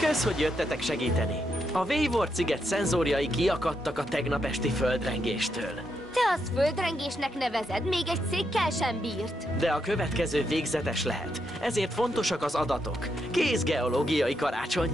Kösz, hogy jöttetek segíteni. A Wayward sziget szenzorjai kiakadtak a tegnap esti földrengéstől. Te azt földrengésnek nevezed, még egy székkel sem bírt. De a következő végzetes lehet. Ezért fontosak az adatok. Kész geológiai karácsony.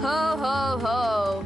Ho, ho, ho!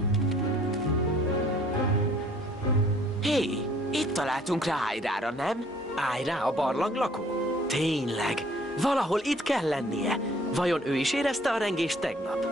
Hé, itt találtunk rá Ájrára, nem? Állj rá a barlang lakó? Tényleg. Valahol itt kell lennie. Vajon ő is érezte a rengést tegnap?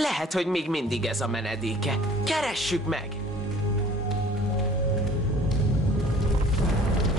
Lehet, hogy még mindig ez a menedéke. Keressük meg!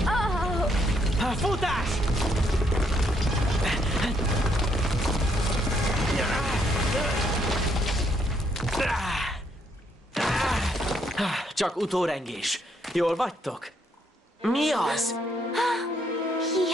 Oh, Ha, futás! Csak utórengés. Jól vagytok? Mi az?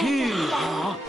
hihetetlen!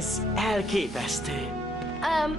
Ez elképesztő. Um,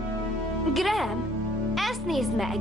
Graham, ezt nézd meg!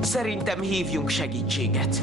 Szerintem hívjunk segítséget.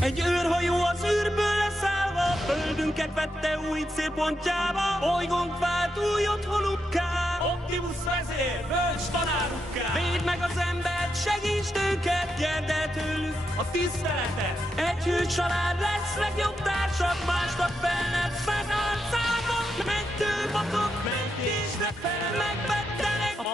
Egy őrhajó az űrből leszállva, földünket vette új célpontjába, bolygónk vált új otthonukká. Optimus vezér, bölcs tanárukká. Védd meg az embert, segítsd őket, gyerd el tőlük a tiszteletet. Egy hű család lesz, legjobb társak, másnap fel lesz meg arcában. Mentőbatok, mentésre fel, megvettelek a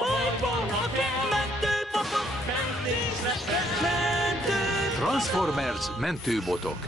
bolygón, ha kell. Mentőbatok, mentésre fel, mentő. Transformers mentőbotok.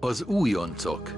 Az újoncok.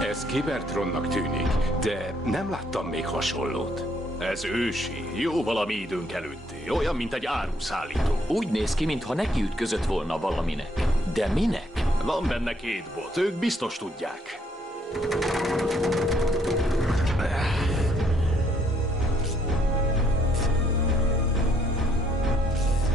Ez Kibertronnak tűnik, de nem láttam még hasonlót. Ez ősi, jó valami időnk előtti, olyan, mint egy áruszállító. Úgy néz ki, mintha neki ütközött volna valaminek. De minek? Van benne két bot, ők biztos tudják.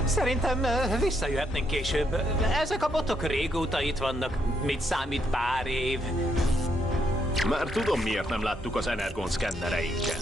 Szerintem visszajöhetnénk később. Ezek a botok régóta itt vannak. Mit számít pár év? Már tudom, miért nem láttuk az Energon szkennereinken.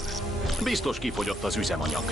Biztos kifogyott az üzemanyag.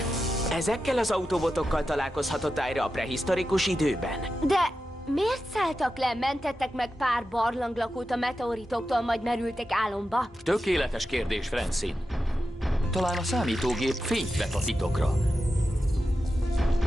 Ezekkel az autobotokkal találkozhatott Ájra a prehisztorikus időben. De miért szálltak le, mentettek meg pár barlanglakót a meteoritoktól, majd merültek álomba? Tökéletes kérdés, Francine. Talán a számítógép fényt vet a titokra.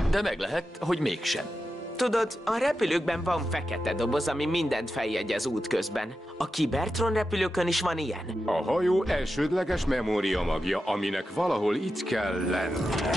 De meg lehet, hogy mégsem. Tudod, a repülőkben van fekete doboz, ami mindent feljegyez útközben. A Kibertron repülőkön is van ilyen. A hajó elsődleges memóriamagja, aminek valahol itt kell lennie.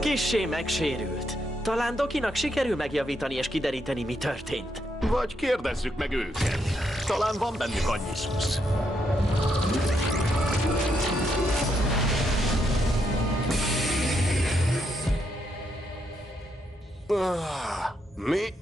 Kissé megsérült. Talán Dokinak sikerül megjavítani és kideríteni, mi történt. Vagy kérdezzük meg őket. Talán van bennük annyi szusz. Mi?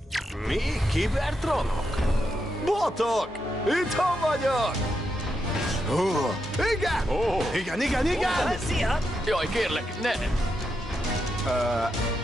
Mi? Kibertronok? Botok! Itthon vagyok! Ó, igen! Ó, Igen, igen, igen! Szia! Jaj, kérlek, ne!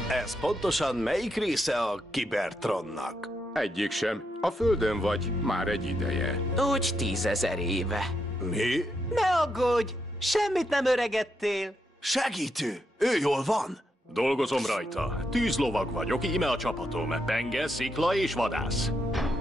Ez pontosan melyik része a Kibertronnak? Egyik sem. A földön vagy már egy ideje. Úgy tízezer éve. Mi? Ne aggódj! Semmit nem öregedtél. Segítő! Ő jól van? Dolgozom rajta. Tűzlovag vagyok, íme a csapatom. Penge, szikla és vadász.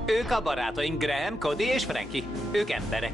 Ők a barátaink Graham, Cody és Frankie. Ők emberek.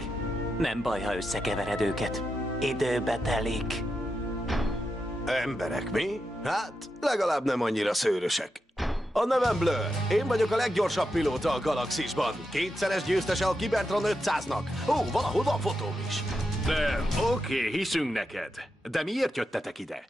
Nem baj, ha összekevered őket. Időbe telik. Emberek, mi? Hát, legalább nem annyira szőrösek. A nevem Blur. Én vagyok a leggyorsabb pilóta a galaxisban. Kétszeres győztese a Kibertron 500-nak. Ó, valahol van fotóm is. De oké, hiszünk neked. De miért jöttetek ide?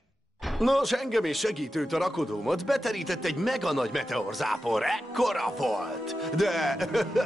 Nos, engem és segítőt a rakodómat beterített egy mega nagy meteorzápor. Ekkora volt! De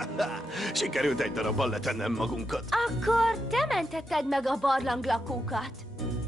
sikerült egy darabban letennem magunkat. Akkor te mentetted meg a barlanglakókat.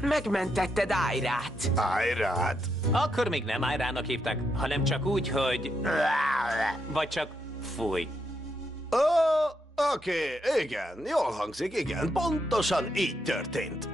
Megmentetted Ájrát. Ájrát! Akkor még nem Ájrának hívták, hanem csak úgy, hogy... Vagy csak fúj. Ó, oké, igen, jól hangzik, igen, pontosan így történt.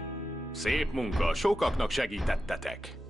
Szép munka, sokaknak segítettetek.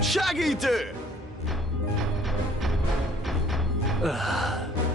Segítő!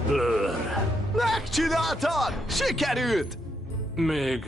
Blur. Megcsináltad! Sikerült! Még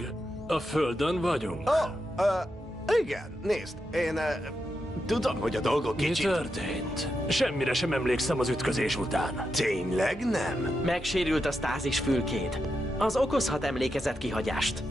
a földön vagyunk? Ó, oh, uh, igen, nézd, én uh, tudom, hogy a dolgok Mi kicsit... történt? Semmire sem emlékszem az ütközés után. Tényleg nem? Megsérült a stázis fülkéd. Az okozhat emlékezet kihagyást.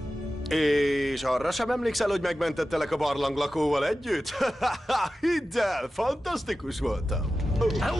És arra sem emlékszel, hogy megmentettelek a barlanglakóval együtt? Hidd el, fantasztikus voltam.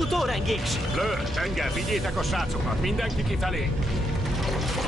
Utórengés! Blur, tenger, vigyétek a srácokat, mindenki kifelé!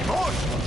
Most!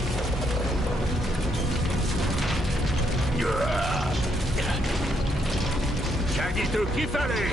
Segítők kifelé!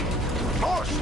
Most!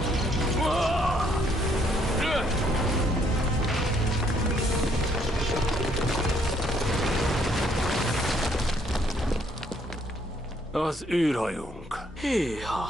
Az űrhajónk. Hűha,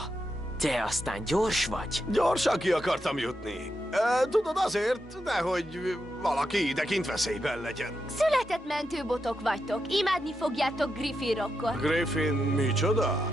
te aztán gyors vagy? Gyorsan ki akartam jutni. E, tudod azért, nehogy valaki idekint veszélyben legyen. Született mentőbotok vagytok. Imádni fogjátok Griffin rockot. Griffin micsoda?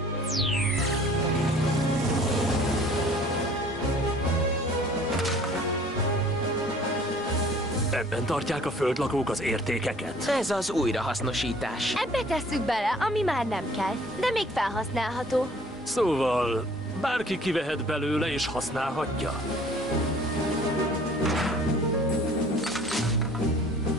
Ebben tartják a földlakók az értékeket. Ez az újrahasznosítás. Ebbe tesszük bele, ami már nem kell, de még felhasználható. Szóval bárki kivehet belőle és használhatja.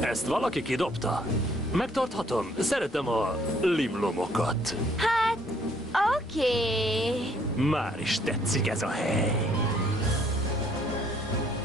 Ezt valaki kidobta? Megtarthatom? Szeretem a limlomokat. Hát, oké. Okay. Már is tetszik ez a hely.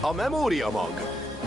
A memória mag.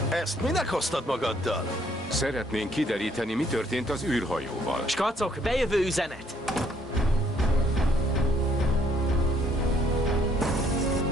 Ezt minek hoztad magaddal? Szeretnénk kideríteni, mi történt az űrhajóval. Skacok, bejövő üzenet!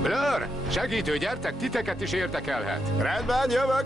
Blur! Segítő, gyertek, titeket is érdekelhet. Rendben, jövök.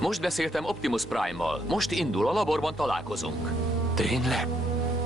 Most beszéltem Optimus Prime-mal. Most indul, a laborban találkozunk. Tényleg?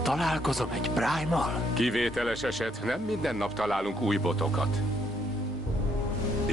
Találkozom egy Prime-mal? Kivételes eset, nem minden nap találunk új botokat.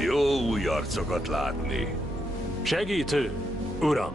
Jó új arcokat látni. Segítő, uram.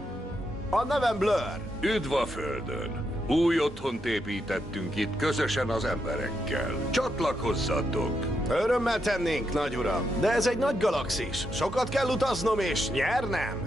A nevem Blur. Üdv a Földön. Új otthont építettünk itt közösen az emberekkel. Csatlakozzatok! Örömmel tennénk, nagy uram. De ez egy nagy galaxis. Sokat kell utaznom és nyernem.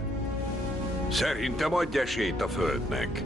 Szerintem adj esélyt a Földnek.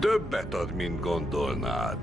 Többet ad, mint gondolnád.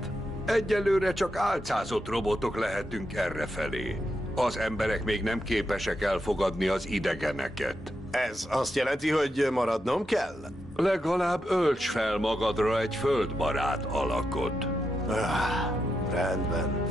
Egyelőre csak álcázott robotok lehetünk errefelé. Az emberek még nem képesek elfogadni az idegeneket. Ez azt jelenti, hogy maradnom kell? Legalább ölts fel magadra egy földbarát alakot. Ah, rendben.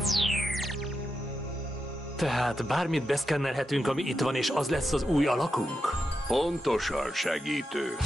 Tehát bármit beszkennelhetünk, ami itt van, és az lesz az új alakunk? Pontosan segítő.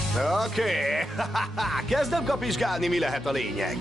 Oké, okay. kezdem kapizsgálni, mi lehet a lényeg.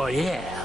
A jel.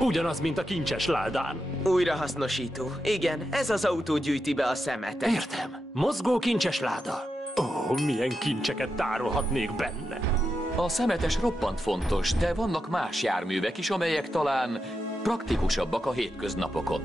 Ugyanaz, mint a kincses ládán. Újrahasznosító. Igen, ez az autó gyűjti be a szemetet. Értem. Mozgó kincses láda. Ó, milyen kincseket tárolhatnék benne. A szemetes roppant fontos, de vannak más járművek is, amelyek talán praktikusabbak a hétköznapokon.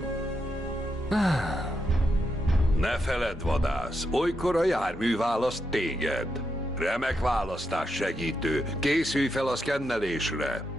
Ne feledd, vadász, olykor a jármű választ téged. Remek választás segítő. Készülj fel a szkennelésre.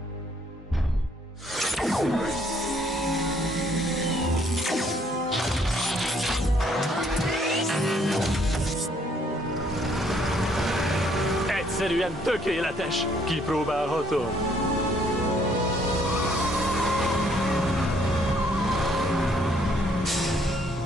Egyszerűen tökéletes. Kipróbálhatom.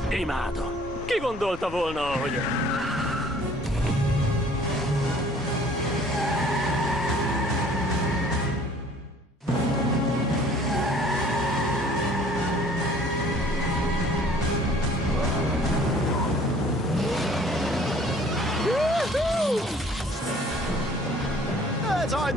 Imádom. Ki gondolta volna, hogy...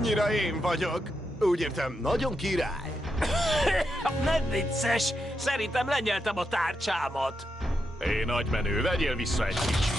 annyira én vagyok. Úgy értem, nagyon király. Nem vicces! Szerintem lenyeltem a tárcsámat. Hé, nagymenő, vegyél vissza egy kicsit.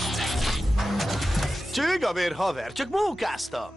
Csőgavér haver, csak munkáztam.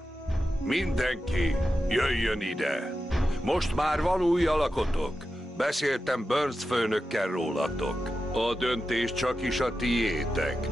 Mindenki, jöjjön ide. Most már van új alakotok. Beszéltem Burns főnökkel rólatok. A döntés csak is a tiétek.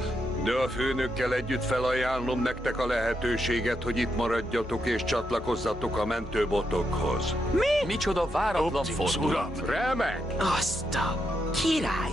De a főnökkel együtt felajánlom nektek a lehetőséget, hogy itt maradjatok és csatlakozzatok a mentőbotokhoz. Mi? Micsoda váratlan fordulat. Remek! Azt a király!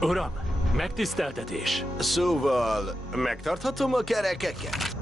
Uram, megtiszteltetés. Szóval, megtarthatom a kerekeket?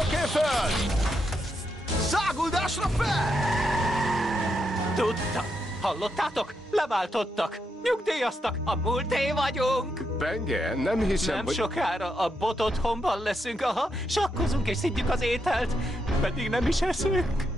Oké, okay, föl! Száguldásra fel! Tudtam. Hallottátok? Leváltottak. Nyugdíjaztak. A múlté vagyunk. Penge, nem hiszem, Nem hogy... sokára a bot otthonban leszünk, aha, sakkozunk és szidjuk az ételt, pedig nem is eszünk.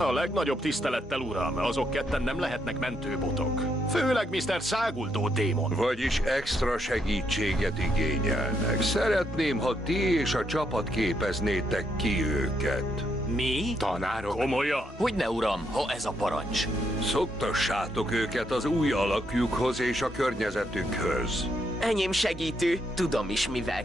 A legnagyobb tisztelettel, uram, azok ketten nem lehetnek mentőbotok. Főleg Mr. Száguldó démon. Vagyis extra segítséget igényelnek. Szeretném, ha ti és a csapat képeznétek ki őket. Mi? Tanárok. Komolyan? Hogy ne, uram, ha ez a parancs. Szoktassátok őket az új alakjukhoz és a környezetükhöz. Enyém segítő, tudom is, mivel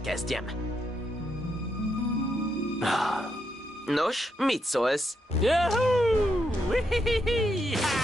kezdjem. Nos, mit szólsz? Yahoo!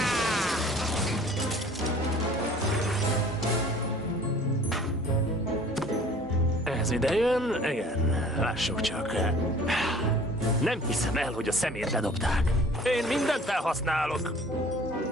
Ez ide jön? Igen, lássuk csak. Nem hiszem el, hogy a szemét ledobták. Én mindent felhasználok.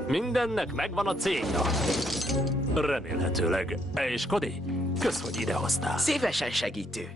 Mindennek megvan a célja. Remélhetőleg. És Cody, kösz, hogy idehoztál. Szívesen segítő.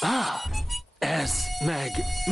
Ah, ez meg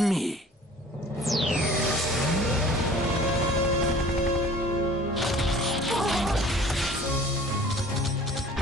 mi?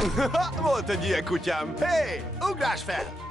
Volt egy ilyen kutyám. Hé, hey, ugrás fel!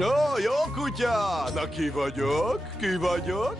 Ó, jó kutya! Na ki vagyok? Ki vagyok?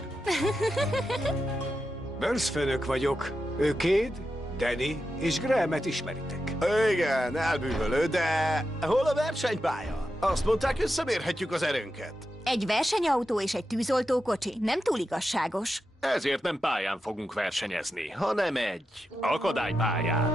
Bőrszfőnök vagyok. Ő Kéd, Danny és Grahamet ismeritek. Igen, elbűvölő, de hol a versenypálya? Azt mondták, összemérhetjük az erőnket. Egy versenyautó és egy tűzoltókocsi nem túl igazságos. Ezért nem pályán fogunk versenyezni, hanem egy akadálypályán.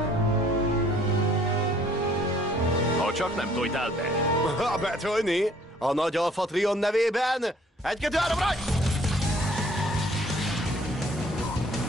Ha csak nem tojtál be. Ha betolni? A nagy Alfa Trion nevében? Egy, kettő, három, rajt!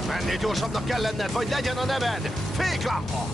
Mennél gyorsabbnak kell lenned, vagy legyen a neved! Féklámpa!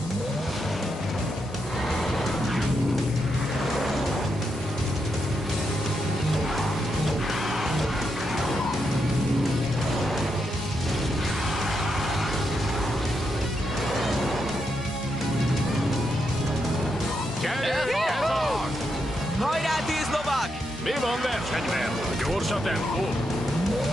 A tempó.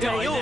De jó!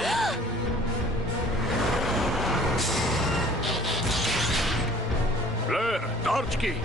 Blur, tarts ki!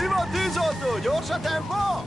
Mi van tűzoltó? Gyors a tempó?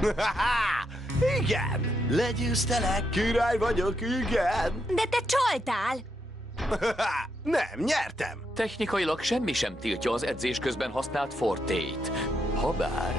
igen! Legyőztelek, király vagyok, igen! De te csaltál! Nem, nyertem! Technikailag semmi sem tiltja az edzés közben használt fortét. Habár...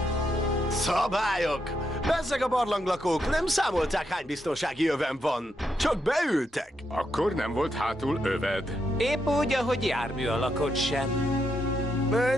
Szabályok! Bezzeg a barlanglakók, nem számolták hány biztonsági övem van. Csak beültek. Akkor nem volt hátul öved. Épp úgy, ahogy jármű alakot sem.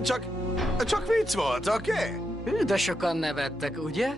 Csak, csak vicc volt, oké? Okay? Hű, de sokan nevettek, ugye?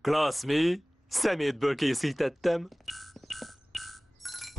Klassz, mi? Szemétből készítettem.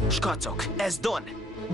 Skacok, ez Don.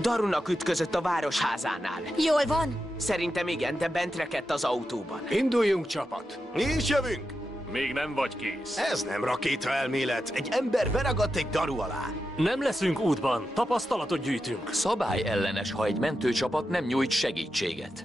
Darunak ütközött a városházánál. Jól van? Szerintem igen, de bent rekedt az autóban. Induljunk, csapat! Mi is jövünk? Még nem vagy kész. Ez nem rakéta elmélet. Egy ember beragadt egy daru alá. Nem leszünk útban, tapasztalatot gyűjtünk. Szabály ellenes, ha egy mentőcsapat nem nyújt segítséget.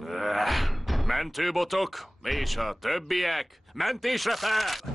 Mentőbotok és a többiek, mentésre fel!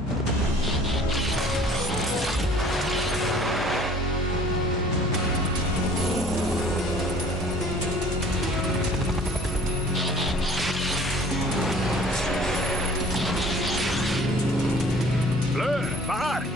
Várj!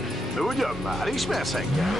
Ugyan már, ismersz engem?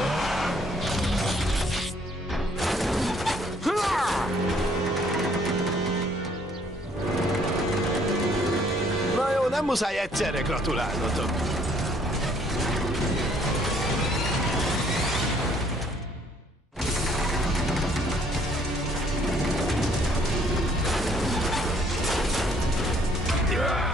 Na jó, nem muszáj egyszerre gratulálnotok.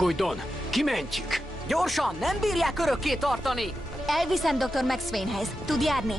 Aggódj, Don! Kimentjük! Gyorsan, nem bírják örökké tartani! Elviszem dr. Max Waynehez. Tud járni?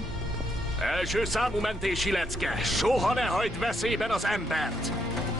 Első számú mentési lecke. Soha ne hagyd veszélyben az embert.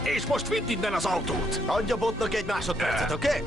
És most vidd innen az autót. Adja botnak egy másodpercet, oké? Okay?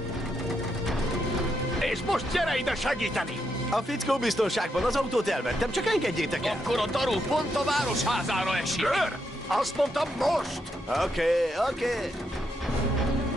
És most gyere ide segíteni. A fickó biztonságban, az autót elvettem, csak engedjétek el. Akkor a daró pont a városházára esik. Bőr! Azt mondtam most! Oké, okay, oké.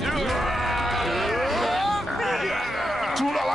Okay.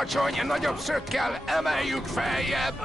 Alacsony, nagyobb szökkel, emeljük feljebb.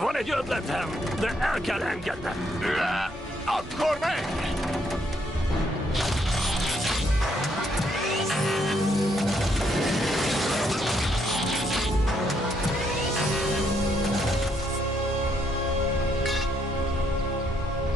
Van egy ötletem, de el kell engednem. Akkor meg!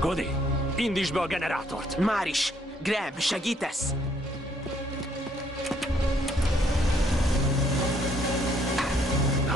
Cody, indítsd be a generátort. Már is. Graham, segítesz?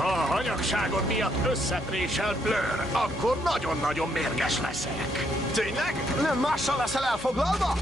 Ha a hanyagságod miatt összeprésel Blur, akkor nagyon-nagyon mérges leszek. Tényleg? Nem mással leszel elfoglalva?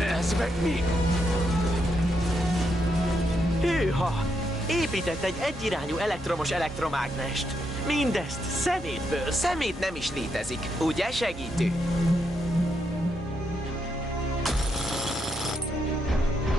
Ez meg mi? Hűha! Épített egy egyirányú elektromos elektromágnest. Mindezt szemétből. Szemét nem is létezik. Ugye, segítő?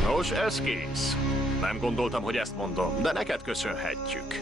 Nos, ez kész. Nem gondoltam, hogy ezt mondom, de neked köszönhetjük.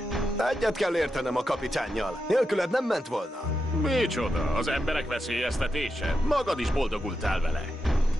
Egyet kell értenem a kapitánnyal. Nélküled nem ment volna. Micsoda, az emberek veszélyeztetése? Magad is boldogultál vele.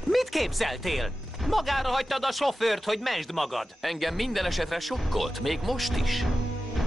Mit képzeltél? Magára hagytad a sofőrt, hogy mensd magad. Engem minden esetre sokkolt, még most is.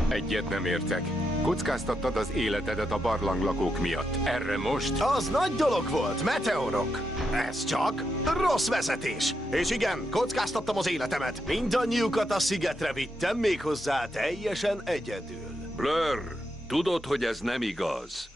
Egyet nem értek. Kockáztattad az életedet a barlanglakók miatt. Erre most? Az nagy dolog volt, meteorok. Ez csak rossz vezetés. És igen, kockáztattam az életemet. Mindannyiukat a szigetre vittem, méghozzá teljesen egyedül. Blur, tudod, hogy ez nem igaz.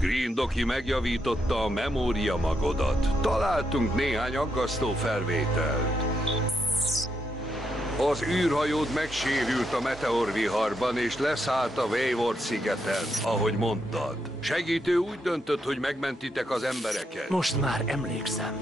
Green Doki megjavította a memória magodat. Találtunk néhány aggasztó felvételt. Az űrhajód megsérült a meteorviharban, és leszállt a Wayward szigeten, ahogy mondtad. Segítő úgy döntött, hogy megmentitek az embereket. Most már emlékszem.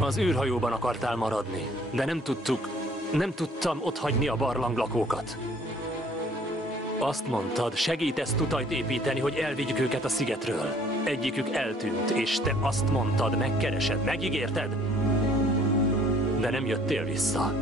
Az űrhajóban akartál maradni, de nem tudtuk, nem tudtam otthagyni a barlanglakókat. Azt mondtad, segítesz tutajt építeni, hogy elvigyük őket a szigetről. Egyikük eltűnt, és te azt mondtad, megkeresed, megígérted? De nem jöttél vissza.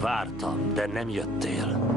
Vártam, de nem jöttél.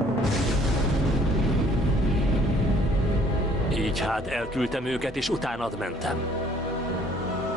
Így hát elküldtem őket, és utánad mentem.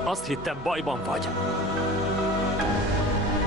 Azt hittem, bajban vagy.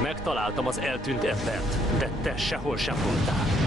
Megtaláltam az eltűnt embert, de te sehol sem voltál.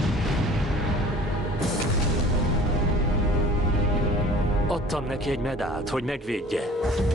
Adtam neki egy medált, hogy megvédje.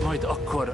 Majd akkor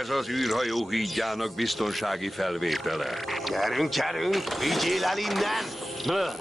Ez az űrhajó hídjának biztonsági felvétele. Gyerünk, gyerünk, vigyél el innen! Blur,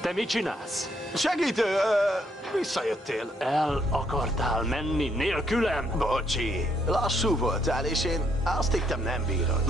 te mit csinálsz? Segítő, ö, visszajöttél. El akartál menni nélkülem? Bocsi, lassú voltál, és én azt hittem nem bírod.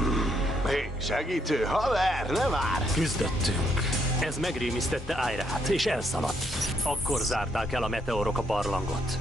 Hé, segítő, haver, ne már! Küzdöttünk. Ez megrémisztette Ájrát, és elszaladt. Akkor zárták el a meteorok a barlangot.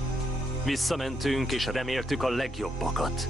Visszamentünk, és reméltük a legjobbakat.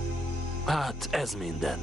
Hát, ez minden.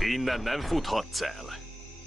Innen nem futhatsz el.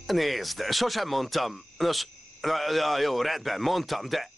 Nézd, sosem mondtam. Nos, na, na, jó, rendben, mondtam, de...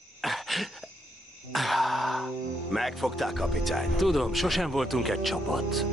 Megfogták, kapitány. Tudom, sosem voltunk egy csapat.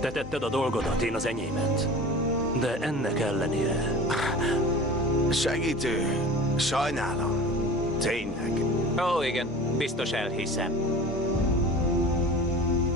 Te tetted a dolgodat, én az enyémet. De ennek ellenére... Segítő, sajnálom. Tényleg. Ó, igen, biztos elhiszem.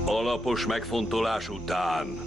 Alapos megfontolás után.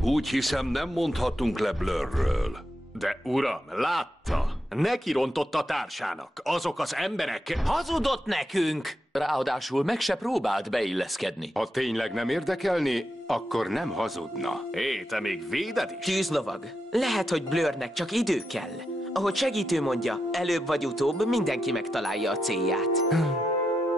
Úgy hiszem, nem mondhatunk le Blurről. De uram, látta? Neki rontott a társának. Azok az emberek... Hazudott nekünk! Ráadásul meg se próbált beilleszkedni. Ha tényleg nem érdekelni, akkor nem hazudna. Hé, te még véded is? Tűzlovag. Lehet, hogy Blurnek csak idő kell. Ahogy segítő mondja, előbb vagy utóbb mindenki megtalálja a célját.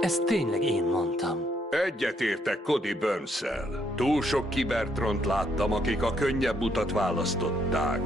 Ezt tényleg én mondtam. Egyetértek Cody burns -el. Túl sok kibertront láttam, akik a könnyebb utat választották.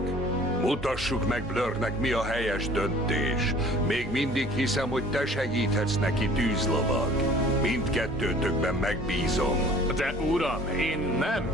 Mutassuk meg Blurnek, mi a helyes döntés. Még mindig hiszem, hogy te segíthetsz neki tűzlovag. Mindkettőtökben megbízom. De uram, én nem.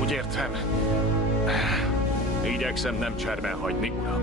Úgy értem. Igyekszem nem cserben hagyni, uram.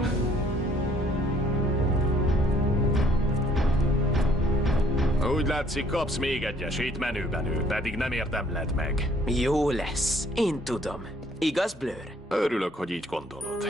Úgy látszik, kapsz még egy esélyt menőbenő, pedig nem érdemled meg. Jó lesz. Én tudom. Igaz, Blur? Örülök, hogy így gondolod.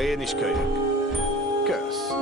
Én is kölyök. Kösz.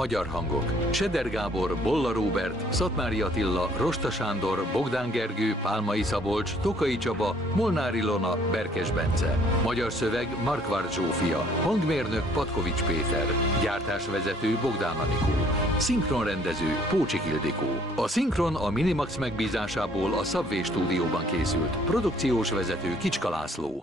Magyar hangok. Seder Gábor, Bolla Róbert, Szatmári Attila, Rosta Sándor, Bogdán Gergő, Pálmai Szabolcs, Tokai Csaba, Molnár Ilona, Berkes Bence. Magyar szöveg Markvár Zsófia. Hangmérnök Patkovics Péter. Gyártásvezető Bogdán Anikó. Szinkronrendező Pócsik Ildikó. A szinkron a Minimax megbízásából a Subway stúdióban készült. Produkciós vezető Kicska László.